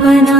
जीवना